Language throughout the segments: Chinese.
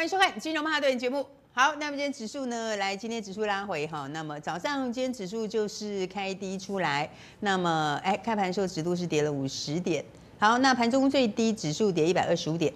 欢迎收看《金融曼哈顿》节目。好，那么今天指数呢？来，今天指数拉回哈。那么早上今天指数就是开低出来，那么哎，开盘时候指数是跌了五十点。好，那盘中最低指数跌一百二十五点，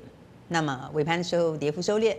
那么尾盘的时候跌幅收敛。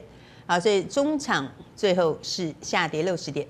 好，所以中场最后是下跌六十点，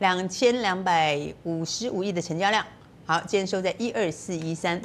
两千两百五十五亿的成交量。好，今天收在一二四一三。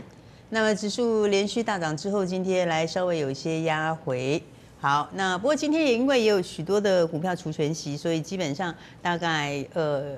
那么指数连续大涨之后，今天来稍微有一些压回。好，那不过今天也因为也有许多的股票除权息，所以基本上大概呃，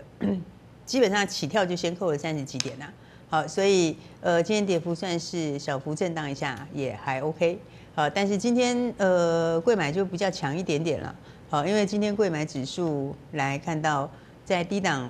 基本上起跳就先扣了三十几点呐。好，所以呃，今天跌幅算是小幅震荡一下，也还 OK。好，但是今天呃，贵买就比较强一点点了。好，因为今天贵买指数来看到在低档，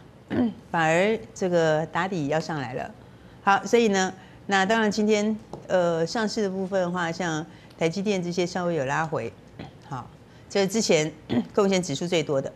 反而这个打底要上来了。好，所以呢，那当然今天呃上市的部分的话，像台积电这些稍微有拉回。就，是之前 贡献指数最多的，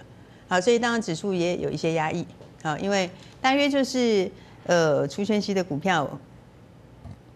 好，所以当然指数也有一些压抑，好，因为大约就是呃，除权息的股票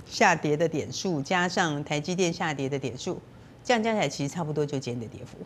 下跌的点数，加上台积电下跌的点数，这样加起来其实差不多就今天的跌幅。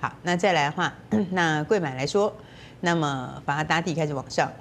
好，那再来的话，那贵买来说，那么把它打底开始往上。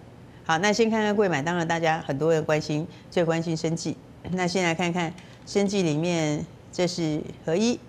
好，那先看看贵买，当然大家很多人关心，最关心生计。那先来看看生计里面，这是合一，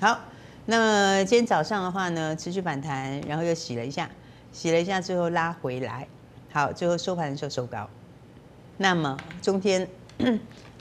好。那么今天早上的话呢，持续反弹，然后又洗了一下，洗了一下之后拉回来，好，最后收盘的时候收高。那么中天，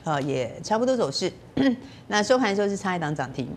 呃，也差不多走势。那收盘的时候是差一档涨停，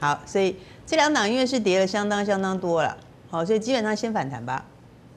好，所以这两档因为是跌了相当相当多了，好，所以基本上先反弹吧，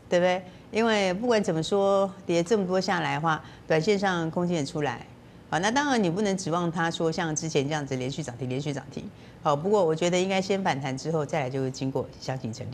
对不对？因为不管怎么说，跌这么多下来的话，短线上空间也出来。好，那当然你不能指望它说像之前这样子连续涨停、连续涨停。好，不过我觉得应该先反弹之后，再来就是经过箱型整理。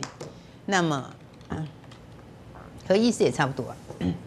那么和意思也差不多啊。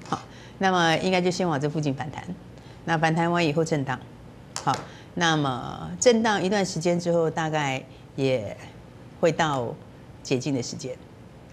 好，那么应该就先往这附近反弹。那反弹完以后震荡。好，那么震荡一段时间之后，大概也会到解禁的时间。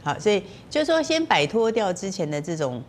好，所以就是说先摆脱掉之前的这种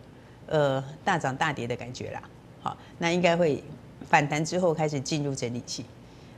呃大涨大跌的感觉啦。好，那应该会。反弹之后开始进入整理期，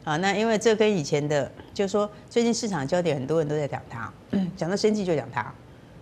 啊，那因为这跟以前的，就是说最近市场焦点很多人都在讲它，讲到生计就讲它，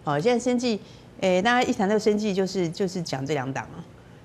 好，现在生计，诶，大家一谈到生计就是就是讲这两档啊，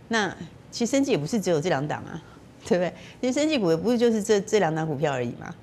那其实生计也不是只有这两档啊，对不对？其实生计股也不是就是这这两档股票而已嘛，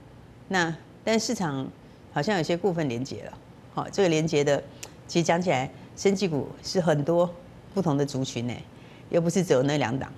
那但市场好像有些过分连接了，好，这个连接的其实讲起来，生计股是很多不同的族群呢，又不是只有那两档。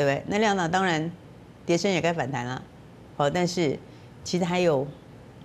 对不对？那量呢？当然，跌升也该反弹了。好，但是其实还有，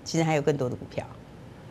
其实还有更多的股票。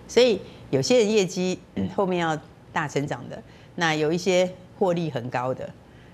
所以有些人业绩 后面要大成长的，那有一些获利很高的，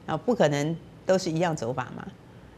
啊，不可能都是一样走法嘛。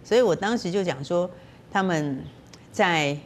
所以我当时就讲说，他们在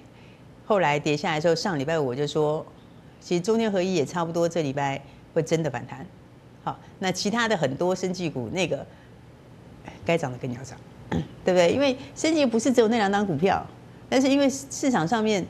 后来跌下来的时候，上礼拜五我就说，其实中天合一也差不多，这礼拜会真的反弹。好，那其他的很多生技股那个。该涨的更要涨，对不对？因为升级不是只有那两档股票，但是因为市场上面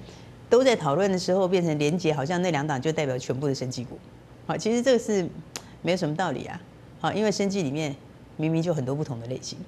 都在讨论的时候，变成连结，好像那两档就代表全部的升级股。好，其实这个是 没有什么道理啊。好，因为升级里面明明就很多不同的类型，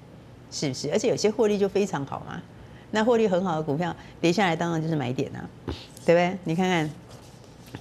是不是？而且有些获利就非常好嘛。那获利很好的股票跌下来，当然就是买点啊，对不对？你看看，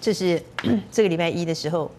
这是 这个礼拜一的时候，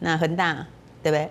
那恒大，对不对？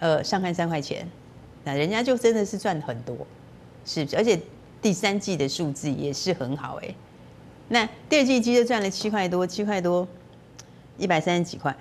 呃，上看三块钱。那人家就真的是赚很多，是不是？而且第三季的数字也是很好哎。那第二季季就赚了七块多，七块多，一百三十几块，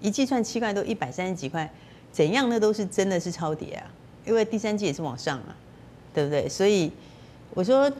一季赚七块多，一百三十几块，怎样呢？都是真的是超跌啊！因为第三季也是往上啊，对不对？所以我说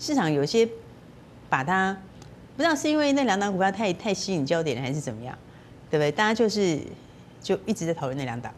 市场有些把它不知道是因为那两档股票太太吸引焦点了，还是怎么样，对不对？大家就是就一直在讨论那两档，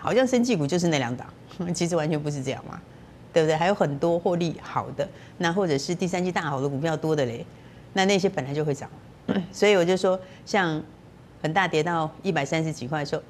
好像生技股就是那两档。其实完全不是这样嘛，对不对？还有很多获利好的，那或者是第三季大好的股票多的嘞，那那些本来就会涨，所以我就说，像很大跌到一百三十几块的时候，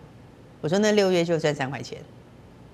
我说那六月就赚三块钱，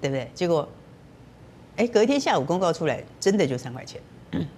对不对？结果，哎，隔一天下午公告出来，真的就三块钱，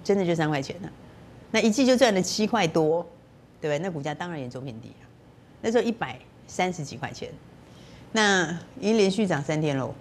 真的就三块钱了，那一季就赚了七块多，对不对？那股价当然严重偏低啊，那时候一百三十几块钱，那已经连续涨三天喽。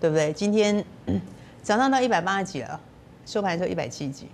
对不对？今天 早上到一百八十几了，收盘的时候一百七十几，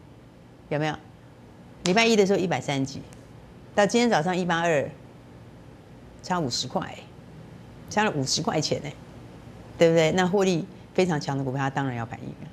有没有？礼拜一的时候一百三十几，到今天早上一八二，差五十块，差了五十块钱呢，对不对？那获利非常强的股票，它当然要反应了。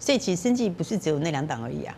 所以其实生计不是只有那两档而已啊，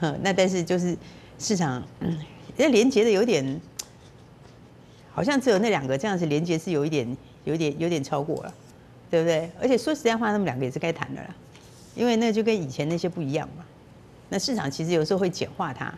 哼，那但是就是市场，嗯，那连接的有点，好像只有那两个这样子连接是有一点、有点、有点超过了，对不对？而且说实在话，他们两个也是该谈的啦，因为那就跟以前那些不一样嘛。那市场其实有时候会简化它，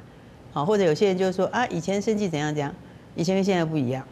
好，或者有些人就说啊，以前生计怎样怎样，以前跟现在不一样，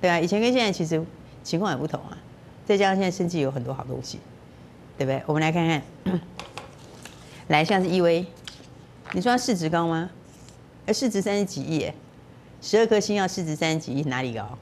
对啊，以前跟现在其实情况也不同啊，再加上现在生计有很多好东西，对不对？我们来看看。来，像是 EV，你说它市值高吗？哎，市值三十几亿，十二颗星要市值三十几亿，哪里高？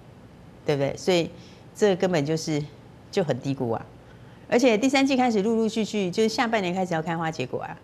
对不对？所以这根本就是就很低估啊！而且第三季开始陆陆续续，就是下半年开始要开花结果啊。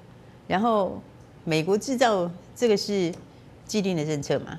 然后美国制造这个是既定的政策嘛，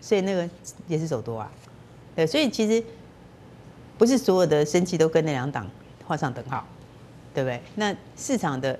所以那个也是走多啊。对，所以其实不是所有的升级都跟那两档画上等号，对不对？那市场的。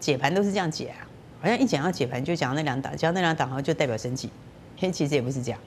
解盘都是这样解啊，好像一讲到解盘就讲那两档，讲那两档好像就代表升绩，其实其实也不是这样，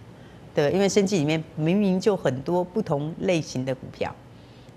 对，因为生计里面明明就很多不同类型的股票，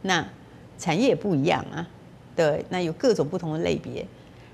那产业也不一样啊，对，那有各种不同的类别，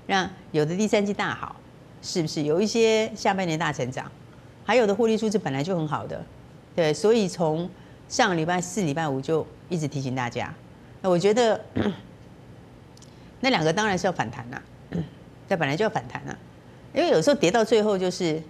那有的第三季大好，是不是有一些下半年大成长，还有的获利数字本来就很好的，对，所以从上礼拜四、礼拜五就一直提醒大家，那我觉得那两个当然是要反弹啦。这本来就要反弹啊，因为有时候跌到最后就是，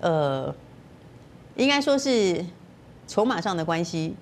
呃，应该说是筹码上的关系，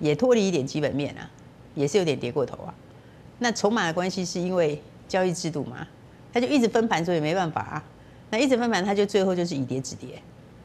也脱离一点基本面啊，也是有点跌过头啊。那筹码的关系是因为交易制度嘛，它就一直分盘，所以没办法啊。那一直分盘，它就最后就是以跌止跌，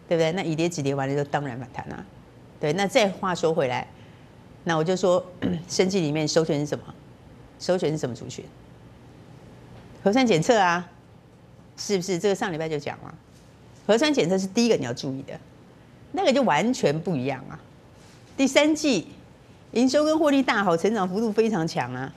对不对？那以跌止跌完了就当然反弹啊。对，那再话说回来，那我就说，生计里面首选是什么？首选是什么族群？核酸检测啊，是不是？这个上礼拜就讲了，核酸检测是第一个你要注意的，那个就完全不一样啊。第三季营收跟获利大好，成长幅度非常强啊，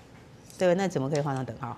对吧？那怎么可以画上等号？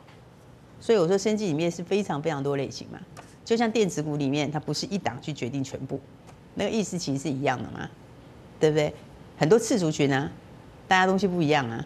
所以我说，生计里面是非常非常多类型嘛，就像电子股里面，它不是一档去决定全部，那个意思其实是一样的嘛，对不对？很多次族群呢，大家东西不一样啊，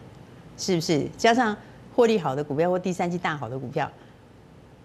是不是？加上获利好的股票或第三季大好的股票。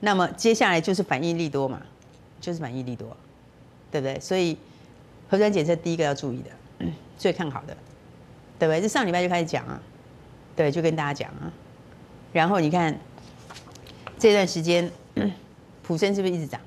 那么接下来就是反应力多嘛，就是满意利多，对不对？所以核酸检测第一个要注意的，最看好的，对不对？这上礼拜就开始讲啊，对，就跟大家讲啊。然后你看这段时间，普生是不是一直涨？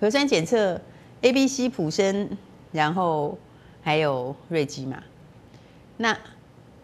核酸检测 A、B、C 普生，然后还有瑞基嘛。那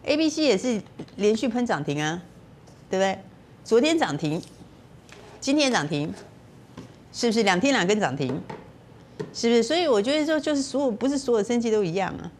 A、B、C 也是连续喷涨停啊，对不对？昨天涨停。今天涨停，是不是两天两根涨停？是不是？所以我觉得说，就是所有不是所有升级都一样啊，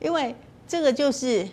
因为这个就是，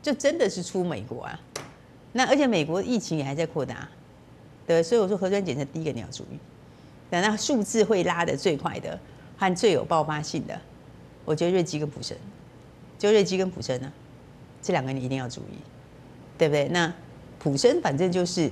就真的是出美国啊。那而且美国疫情也还在扩大，对，所以我说核酸检测第一个你要注意，那那数字会拉的最快的和最有爆发性的，我觉得瑞基跟普生，就瑞基跟普生呢，这两个你一定要注意，对不对？那普生反正就是。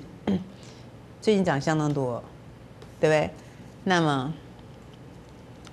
最近涨相当多，对不对？那么，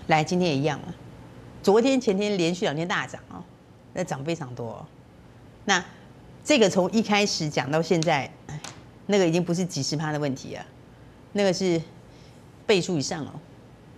来今天也一样啊。昨天、前天连续两天大涨哦，那涨非常多。哦那这个从一开始讲到现在，那个已经不是几十趴的问题了，那个是倍数以上哦，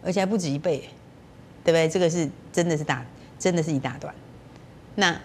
而且还不止一倍，对不对？这个是真的是大，真的是一大段。那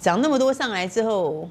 涨那么多上来之后，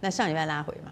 那上礼拜拉回嘛？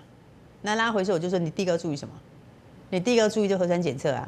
那拉回时候我就说，你第一个要注意什么？你第一个要注意就核酸检测啊，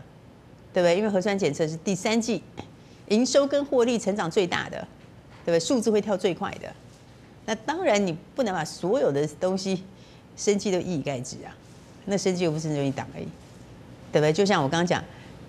对不对？因为核酸检测是第三季营收跟获利成长最大的，对不对？数字会跳最快的。那当然你不能把所有的东西升绩都一以概之啊，那升绩又不是只有一档而已，对不对？就像我刚刚讲，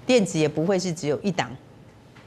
电子也不会是只有一档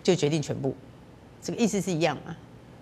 就决定全部，这个意思是一样嘛？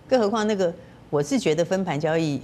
更何况那个我是觉得分盘交易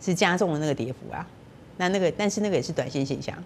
是加重了那个跌幅啊，那那个但是那个也是短线现象，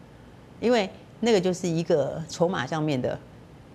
因为。那个就是一个筹码上面的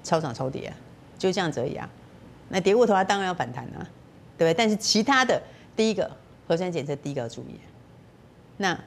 超涨超跌，就这样子而已啊。那跌过头，它当然要反弹啊，对不对？但是其他的，第一个核酸检测，第一个要注意。那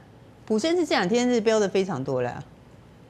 普生是这两天是标的非常多了，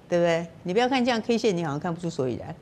对不对？你不要看这样 K 线，你好像看不出所以然。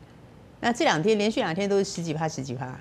那这两天连续两天都是十几趴、十几趴，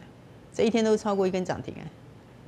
这一天都超过一根涨停啊，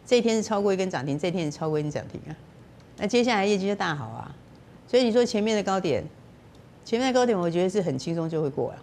这一天是超过一根涨停，这一天是超过一根涨停啊。那接下来业绩就大好啊。所以你说前面的高点，前面的高点，我觉得是很轻松就会过了，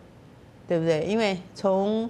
对不对？因为从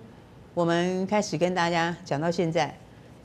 我们开始跟大家讲到现在，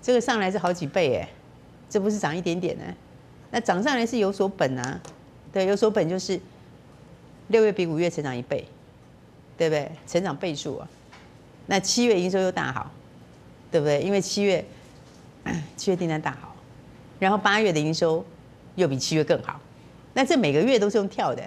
这个上来是好几倍哎，这不是涨一点点呢？那涨上来是有所本啊，对，有所本就是六月比五月成长一倍，对不对？成长倍数啊。那七月营收又大好，对不对？因为七月 七月订单大好，然后八月的营收又比七月更好。那这每个月都是用跳的，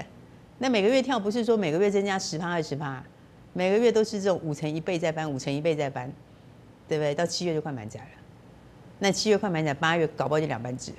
那每个月跳不是说每个月增加十趴二十趴，每个月都是这种五成一倍再搬，五成一倍再搬，对不对？到七月就快满载了，那七月快满载，八月搞不好就两班制。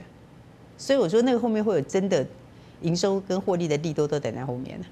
所以我说那个后面会有真的营收跟获利的利多都等在后面呢。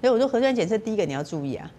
所以我说核酸检测第一个你要注意啊，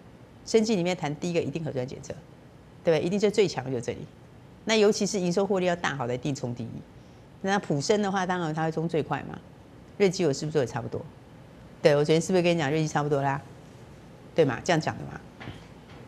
升级里面谈第一个一定核酸检测，对不对？一定是最强就这里。那尤其是营收获利要大好的一定冲第一。那普生的话，当然它会冲最快嘛。瑞基我是不是也差不多？对我昨天是不是跟你讲瑞基差不多啦？对嘛？这样讲的嘛？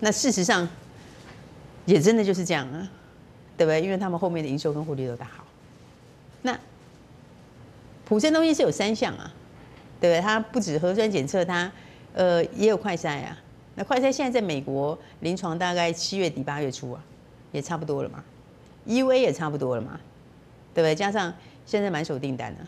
那事实上也真的就是这样啊，对不对？因为他们后面的营收跟获利都大好。那普生东西是有三项啊，对不对？它不止核酸检测，它呃也有快筛啊。那快筛现在在美国临床大概七月底八月初啊，也差不多了嘛。EV 也差不多了嘛，对不对？加上现在满手订单呢，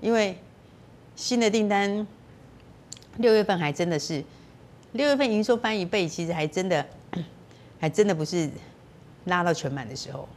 因为新的订单，六月份还真的是，六月份营收翻一倍，其实还真的，还真的不是拉到全满的时候，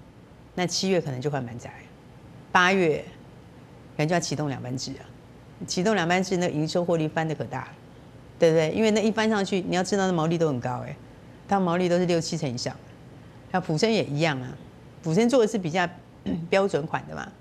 那七月可能就快满载，八月可能就要启动两班制啊，启动两班制，那营收获利翻的可大了，对不对？因为那一翻上去，你要知道那毛利都很高哎，它毛利都是六七成以上，那普生也一样啊，普生做的是比较 标准款的嘛，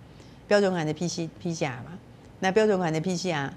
标准款的 PC PCR 嘛。那标准款的 PCR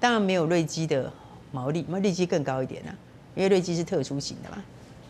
当然没有瑞基的毛利，那瑞基更高一点啊，因为瑞基是特殊型的嘛，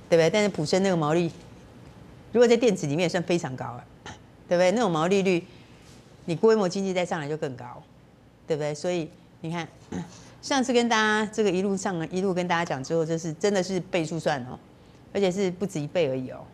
对不对？但是普生那个毛利，如果在电子里面算非常高了，对不对？那种毛利率，你规模经济再上来就更高，对不对？所以你看，上次跟大家这个一路上一路跟大家讲之后，这是真的是倍数算哦，而且是不止一倍而已哦。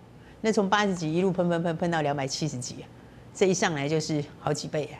那从八十几一路喷喷喷喷到两百七十几，这一上来就是好几倍啊。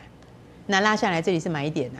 那拉下来，这里是买点呐，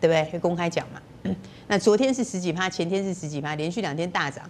对不对？会公开讲嘛？那昨天是十几趴，前天是十几趴，连续两天大涨，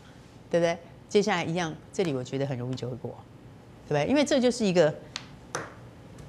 对不对？接下来一样，这里我觉得很容易就会过，对不对？因为这就是一个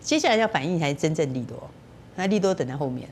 接下来要反应才是真正利多，那利多等在后面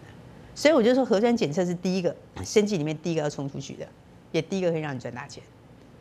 所以我就说核酸检测是第一个升级里面第一个要冲出去的，也第一个可以让你赚大钱。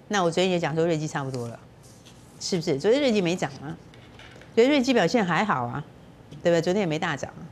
那我昨天也讲说瑞基差不多了，是不是？昨天瑞基没涨啊，昨天瑞基表现还好啊，对不对？昨天也没大涨啊。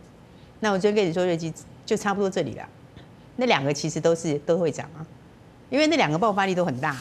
那我昨天跟你说，瑞基就差不多这里了。那两个其实都是都会涨啊，因为那两个爆发力都很大，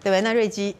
对不对？那瑞基，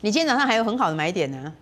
你今天早上还有很好的买点呢，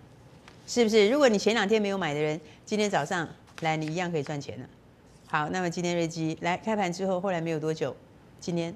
是不是？如果你前两天没有买的人，今天早上来，你一样可以赚钱了。好，那么今天瑞基来开盘之后，后来没有多久，今天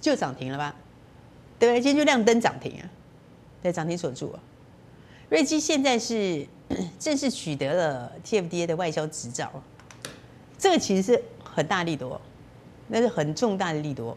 就涨停了吧？对不对？今天就亮灯涨停啊，对，涨停锁住啊。瑞基现在是。正式取得了 TFDA 的外销执照，这个其实是很大力多，那是很重大的力多。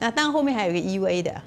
那当然后面还有一个 EV 的，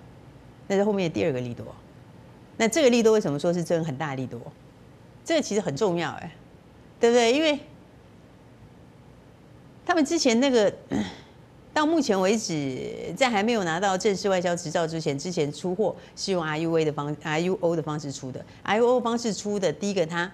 那是后面的第二个力多。那这个力多为什么说是真很大力多？这个其实很重要哎，对不对？因为他们之前那个。到目前为止，在还没有拿到正式外销执照之前，之前出货是用 RUA 的方 RUO 的方式出的。RUO 方式出的，第一个它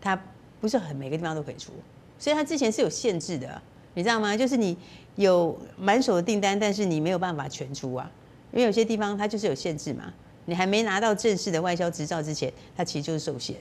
它不是很每个地方都可以出，所以它之前是有限制的，你知道吗？就是你有满手的订单，但是你没有办法全出啊，因为有些地方它就是有限制嘛。你还没拿到正式的外销执照之前，它其实就是受限，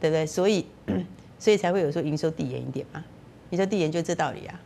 对不对？所以 所以才会有说营收递延一点嘛。营收递延就这道理啊。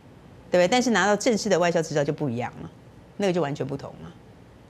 对不对？但是拿到正式的外销执照就不一样了，那个就完全不同了，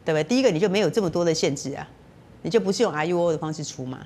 对不对？第一个你就没有这么多的限制啊，你就不是用 RUO 的方式出嘛。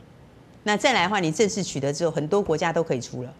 那再来的话，你正式取得之后，很多国家都可以出了，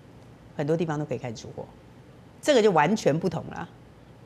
很多地方都可以开始出货，这个就完全不同了。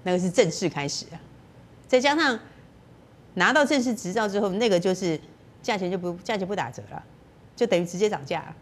那个是正式开始，再加上拿到正式执照之后，那个就是价钱就不价钱不打折了，就等于直接涨价了。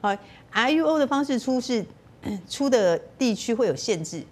好，RUO 的方式出是 出的地区会有限制。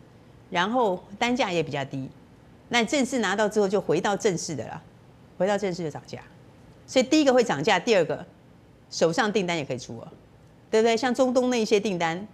然后单价也比较低，那正式拿到之后就回到正式的了，回到正式的涨价，所以第一个会涨价，第二个手上订单也可以出啊，对不对？像中东那一些订单，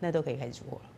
那都可以开始出货了。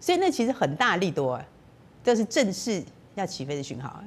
所以那其实很大力多啊，这是正式要起飞的讯号啊，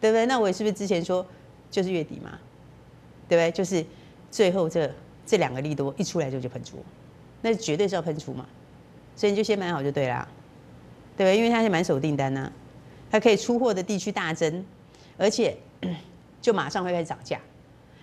对不对？那我是不是之前说就是月底嘛，对不对？就是最后这这两个利多一出来就就喷出，那绝对是要喷出嘛，所以你就先买好就对啦，对不对？因为它是满手订单呢，它可以出货的地区大增，而且 就马上会开始涨价。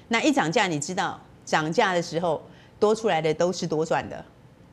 那一涨价，你知道涨价的时候多出来的都是多赚的，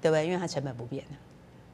对不对？因为它成本不变的。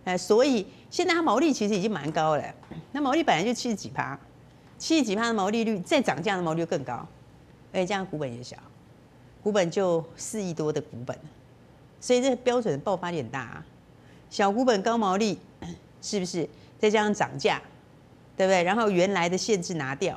哎，所以现在它毛利其实已经蛮高了。那毛利本来就七十几趴，七十几趴的毛利率，再涨价的毛利率更高。而且这样股本也小，股本就四亿多的股本，所以这个标准爆发力很大啊。小股本高毛利，是不是？再加上涨价，对不对？然后原来的限制拿掉，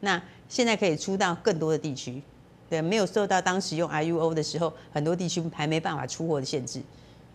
那现在可以出到更多的地区，对，没有受到当时用 I U O 的时候很多地区还没办法出货的限制。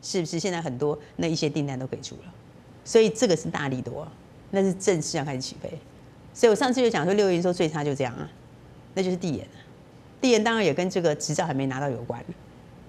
是不是现在很多那一些订单都可以出了？所以这个是大力多，那是正式要开始起飞。所以我上次就讲说六月营收最差就这样啊，那就是递延递延当然也跟这个执照还没拿到有关，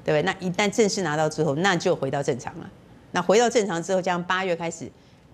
对不对？那一旦正式拿到之后，那就回到正常了。那回到正常之后，将八月开始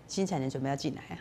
新产能准备要进来啊，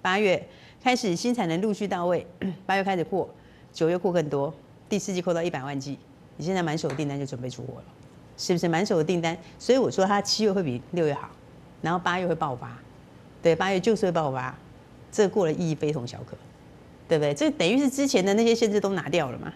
八月开始新产能陆续到位，八月开始扩，九月扩更多，第四季扩到一百万 G，你现在满手订单就准备出货了。是不是满手的订单？所以我说它七月会比六月好，然后八月会爆发，对，八月就是会爆发，这过了意义非同小可，对不对？这等于是之前的那些限制都拿掉了嘛？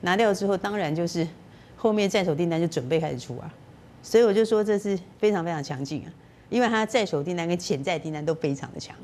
拿掉了之后，当然就是后面在手订单就准备开始出啊，所以我就说这是非常非常强劲啊，因为它在手订单跟潜在订单都非常的强，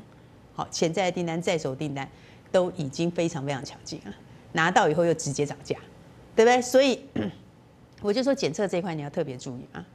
好，潜在订单、在手订单都已经非常非常强劲啊，拿到以后又直接涨价，对不对？所以。我就说检测这一块你要特别注意啊，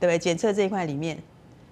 对不对？检测这一块里面，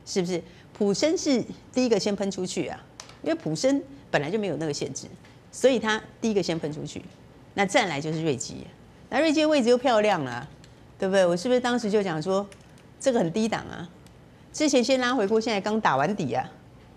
是不是普生是第一个先喷出去啊？因为普生本来就没有那个限制，所以它第一个先喷出去。那再来就是瑞基，那瑞基的位置又漂亮了，对不对？我是不是当时就讲说这个很低档啊？之前先拉回过，现在刚打完底啊，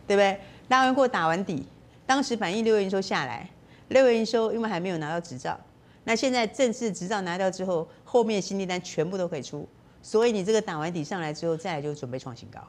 对不对？拉完过打完底，当时反映六月营收下来，六月营收因为还没有拿到执照。那现在正式执照拿掉之后，后面新订单全部都可以出，所以你这个打完底上来之后，再来就准备创新高，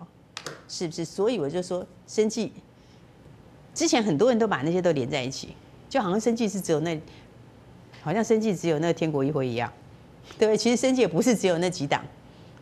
是不是？所以我就说，生计之前很多人都把那些都连在一起，就好像生计是只有那，好像生计只有那天国一辉一样，对不对？其实生计也不是只有那几档，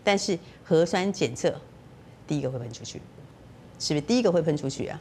但是核酸检测第一个会喷出去，是不是？第一个会喷出去啊，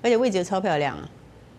而且位置超漂亮啊，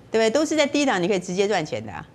对不对？都是在低档，你可以直接赚钱的啊。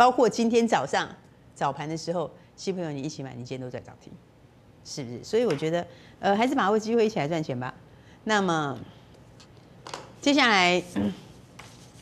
包括今天早上早盘的时候，新朋友你一起买，你今天都在涨停，是不是？所以我觉得，呃，还是把握机会一起来赚钱吧。那么接下来，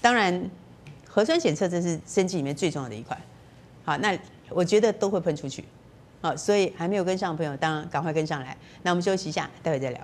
当然核酸检测这是升级里面最重要的一块。好，那我觉得都会喷出去。好，所以还没有跟上的朋友，当然赶快跟上来。那我们休息一下，待会再聊。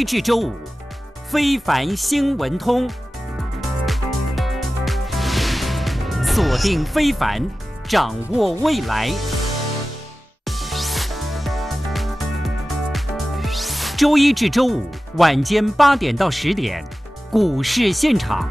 一至周五，非凡新闻通，锁定非凡，掌握未来。周一至周五晚间八点到十点，股市现场，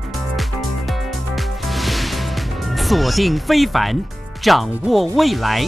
锁定非凡，掌握未来。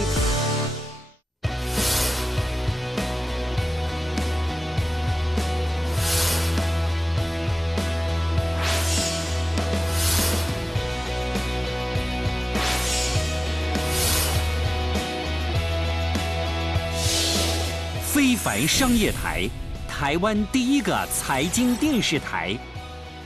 商业台，台湾第一个财经电视台，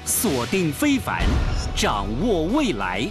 锁定非凡，掌握未来。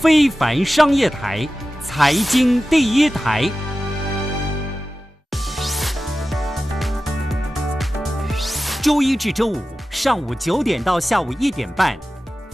非凡商业台。财经第一台，周一至周五上午九点到下午一点半，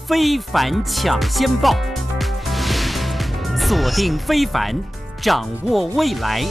非凡抢先报，锁定非凡，掌握未来。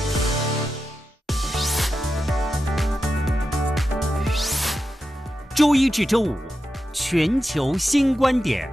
周一至周五，全球新观点，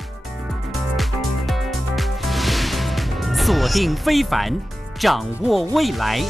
锁定非凡，掌握未来。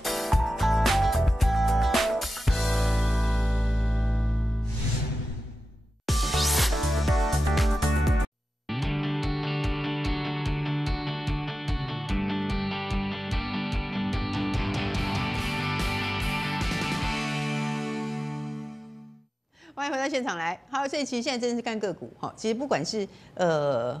现场来。好，所以其实现在真的是看个股哈。其实不管是呃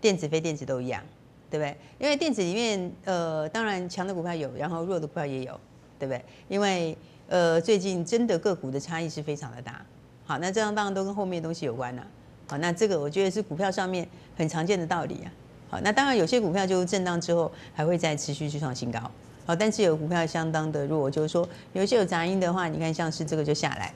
电子、非电子都一样，对不对？因为电子里面呃，当然强的股票有，然后弱的股票也有，对不对？因为呃最近真的个股的差异是非常的大。好，那这样当然都跟后面东西有关了。好，那这个我觉得是股票上面很常见的道理啊。好，那当然有些股票就震荡之后还会再持续去创新高。好，但是有股票相当的弱，就是说有一些有杂音的话，你看像是这个就下来。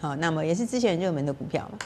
好，那么也是之前热门的股票嘛，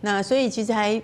那所以其实还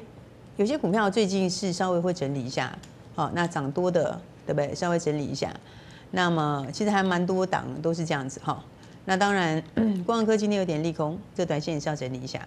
有些股票最近是稍微会整理一下，好，那涨多的对不对？稍微整理一下，那么其实还蛮多档都是这样子哈。那当然，光科今天有点利空，这短线也是要整理一下。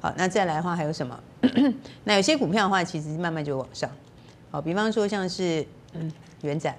好，那再来的话还有什么？那有些股票的话，其实慢慢就往上。好，比方说像是元展，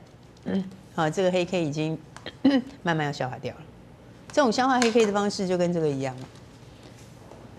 好，这个黑 K 已经 慢慢要消化掉了。这种消化黑 K 的方式就跟这个一样。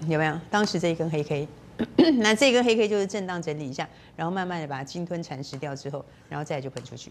有没有？当时这一根黑 K，那这根黑 K 就是震荡整理一下，然后慢慢的把它鲸吞蚕食掉之后，然后再就喷出去，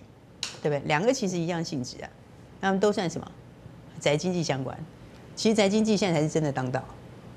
对不对？两个其实一样性质啊，他们都算什么？宅经济相关。其实宅经济现在才是真的当道，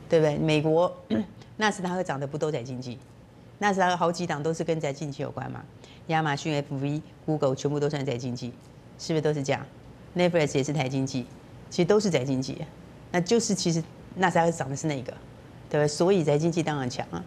对不对？美国 纳斯达克涨的不都宅经济？纳斯达克好几档都是跟宅经济有关嘛？亚马逊、FV、Google 全部都算宅经济，是不是都是这样？Netflix 也是台经济，其实都是宅经济，那就是其实纳斯达克涨的是那个。对不对？所以在经济当然强啊。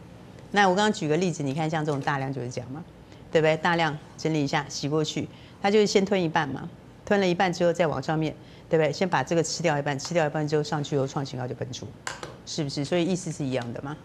那我刚刚举个例子，你看像这种大量就是这样嘛，对不对？大量整理一下洗过去，它就是先吞一半嘛，吞了一半之后再往上面，对不对？先把这个吃掉一半，吃掉一半之后上去后创新高就喷出，是不是？所以意思是一样的嘛。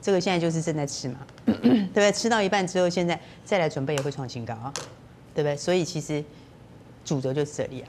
这个现在就是正在吃嘛，对不对？吃到一半之后，现在再来准备也会创新高啊，对不对？所以其实主轴就是这里啊，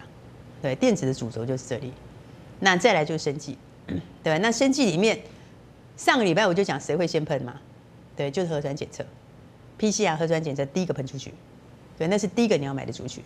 对，电子的主轴就是这里。那再来就是生技，对吧？那生技里面。上个礼拜我就讲谁会先喷嘛，对，就是核酸检测，PCR 核酸检测第一个喷出去，对，那是第一个你要买的族群。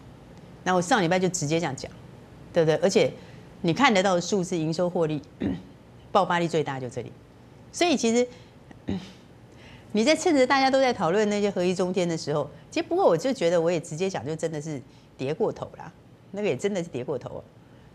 那我上礼拜就直接这样讲，对不对？而且你看得到的数字，营收获利 爆发力最大就这里。所以其实 你在趁着大家都在讨论那些合一中天的时候，其实不过我就觉得我也直接讲，就真的是跌过头啦，那个也真的是跌过头，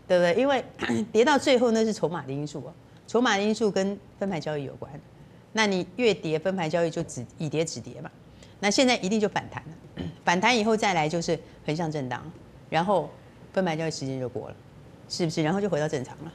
对不对？因为 跌到最后那是筹码的因素啊。筹码因素跟分牌交易有关，那你越跌分牌交易就止以跌止跌嘛，那现在一定就反弹了，反弹以后再来就是横向震荡，然后分牌交易时间就过了，是不是？然后就回到正常了，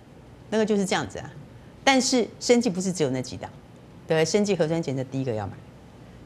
那个就是这样子啊。但是生计不是只有那几档，对，生计核酸检测第一个要买，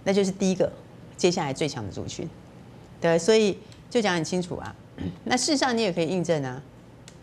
那就是第一个接下来最强的族群，对，所以就讲很清楚啊。那事实上你也可以印证啊，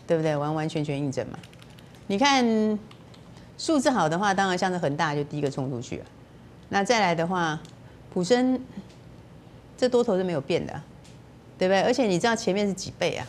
对不对？完完全全印证嘛，你看。数字好的话，当然像是恒大就第一个冲出去了。那再来的话，普生这多头是没有变的，对不对？而且你知道前面是几倍啊？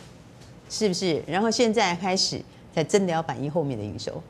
是不是？然后现在开始才真的要反映后面的营收。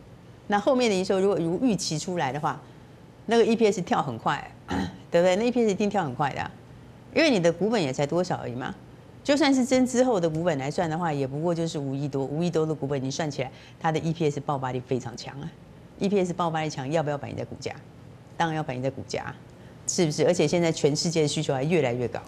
那后面的营收如果如预期出来的话，那个 EPS 跳很快，对不对？那 EPS 一定跳很快的，因为你的股本也才多少而已嘛。就算是真之后的股本来算的话，也不过就是五亿多，五亿多的股本你算起来，它的 EPS 爆发力非常强啊。EPS 爆发力强，要不要反映在股价？当然要反映在股价，是不是？而且现在全世界的需求还越来越高，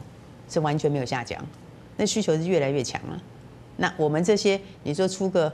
是完全没有下降，那需求是越来越强了。那我们这些，你说出个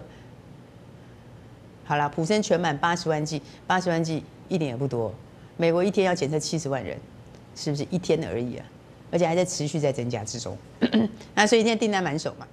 好了，普生全满八十万剂，八十万剂一点也不多。美国一天要检测七十万人，是不是一天而已啊？而且还在持续在增加之中。那所以现在订单满手嘛，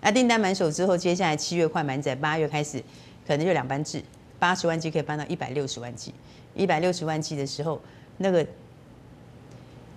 那订单满手之后，接下来七月快满载，八月开始可能就两班制，八十万机可以搬到一百六十万机，一百六十万机的时候，那个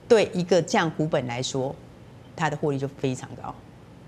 对一个降股本来说，它的获利就非常高。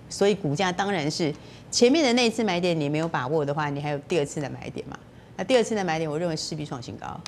所以股价当然是前面的那一次买点你没有把握的话，你还有第二次的买点嘛？那第二次的买点，我认为势必创新高，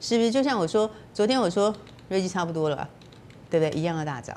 是不是？就像我说，昨天我说瑞基差不多了，对不对？一样的大涨，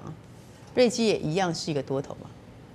瑞基也一样是一个多头嘛，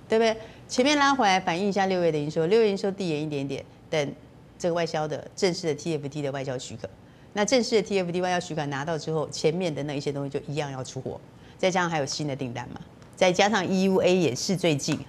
对不对？前面拉回来反映一下六月的营收，六月营收递延一点点，等这个外销的正式的 TFT 的外销许可，那正式的 TFT 外销许可拿到之后，前面的那一些东西就一样要出货，再加上还有新的订单嘛，再加上 EUA 也是最近。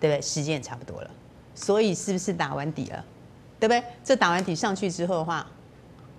对不对？时间也差不多了，所以是不是打完底了？对不对？这打完底上去之后的话，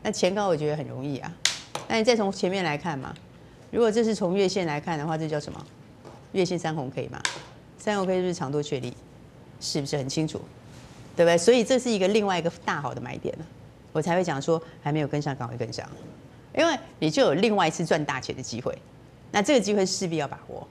那前高我觉得很容易啊。那你再从前面来看嘛，如果这是从月线来看的话，这叫什么？月线三红 K 嘛，三红 K 就是长多确立，是不是很清楚？对不对？所以这是一个另外一个大好的买点了，我才会讲说还没有跟上，赶快跟上，因为你就有另外一次赚大钱的机会，那这个机会势必要把握。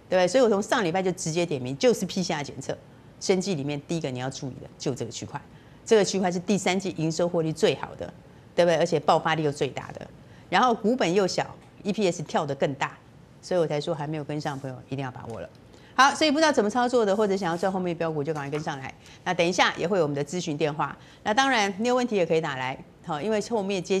对不对？所以我从上礼拜就直接点名，就是 P 下检测，生计里面第一个你要注意的就这个区块，这个区块是第三季营收获利最好的，对不对？而且爆发力又最大的，然后股本又小，EPS 跳得更大，所以我才说还没有跟上的朋友一定要把握了。好，所以不知道怎么操作的，或者想要赚后面标股，就赶快跟上来。那等一下也会有我们的咨询电话，那当然你有问题也可以打来，好，因为后面接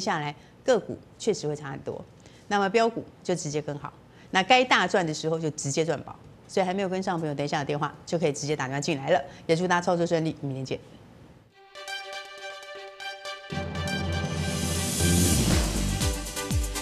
下来个股确实会差很多，那么标股就直接更好。那该大赚的时候就直接赚饱，所以还没有跟上朋友，等一下的电话就可以直接打电话进来了。也祝大家操作顺利，明天见。